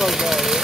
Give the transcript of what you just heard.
go, guy.